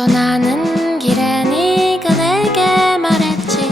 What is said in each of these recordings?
떠나는 길에 네가 내게 말했지.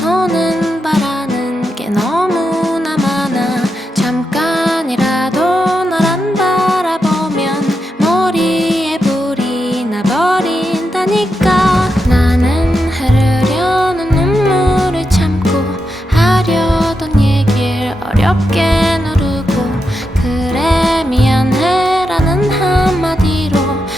너는 바라는 게 너무나 많아. 잠깐이라도 널 안 바라보면 머리에 불이 나버린다니까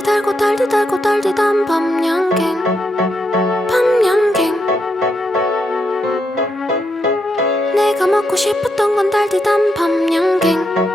달디 달고 달디 달고 달디 단 밤양갱 밤양갱. 내가 먹고 싶었던 건 달디 단 밤양갱